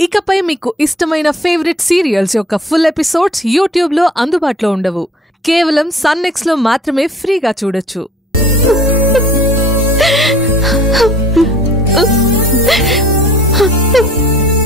ఇకపై మీకు ఇష్టమైన ఫేవరెట్ సీరియల్స్ యొక్క ఫుల్ ఎపిసోడ్స్ యూట్యూబ్లో అందుబాటులో ఉండవు. కేవలం సన్నెక్స్లో మాత్రమే ఫ్రీగా చూడొచ్చు.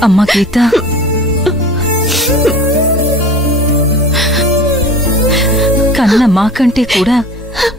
అమ్మా గీత. కన్న మాకంటే కూడా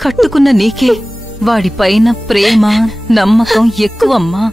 కట్టుకున్న నీకే వాడిపైన ప్రేమ నమ్మకం ఎక్కువమ్మా.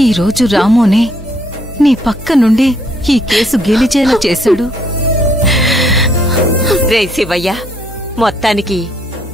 ఈరోజు రామోనే నీ పక్క నుండి ఈ కేసు గెలిచేలా చేశాడు. రే శివయ్య మొత్తానికి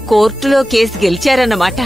కోర్టులో కేసు గెలిచారన్నమాట.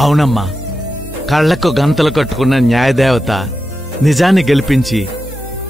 అవునమ్మా కళ్ళకు గంతలు కట్టుకున్న న్యాయదేవత నిజాన్ని గెలిపించి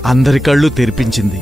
అందరి కళ్ళు తెరిపించింది.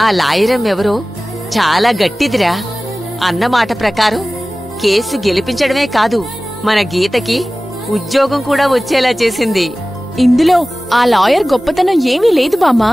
ఆ లాయరం ఎవరో చాలా గట్టిదిరా. అన్న మాట ప్రకారం కేసు గెలిపించడమే కాదు మన గీతకి ఉద్యోగం కూడా వచ్చేలా చేసింది. ఇందులో ఆ లాయర్ గొప్పతనం ఏమీ లేదు బామ్మా.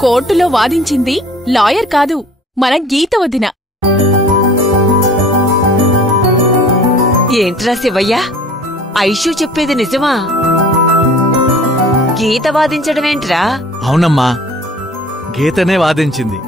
కోర్టులో వాదించింది లాయర్ కాదు మన గీత వదిన. ఏంట్రా శివయ్య? ఐషు చెప్పేది నిజమా? గీత వాదించడమేంట్రా? అవునమ్మా గీతనే వాదించింది.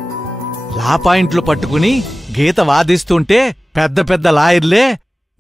లా పాయింట్లు పట్టుకుని గీత వాదిస్తుంటే పెద్ద పెద్ద లాయర్లే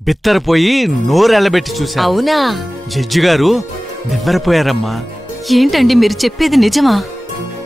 బిత్తరపోయి నోరెళ్ళబెట్టి చూశారు. అవునా? జడ్జి గారు నివ్వెరపోయారమ్మా. ఏంటండి మీరు చెప్పేది నిజమా?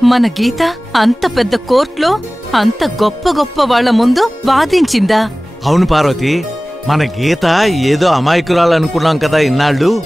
మన గీత అంత పెద్ద కోర్టులో అంత గొప్ప గొప్ప వాళ్ళ ముందు వాదించిందా? అవును పార్వతి మన గీత ఏదో అమాయకురాలనుకున్నాం కదా ఇన్నాళ్ళు.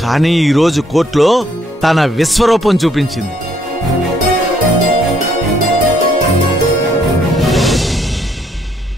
కానీ ఈరోజు కోర్టులో తన విశ్వరూపం చూపించింది.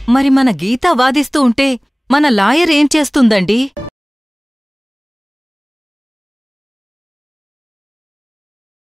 మరి మన గీత వాదిస్తూ ఉంటే మన లాయర్ ఏం చేస్తుందండి?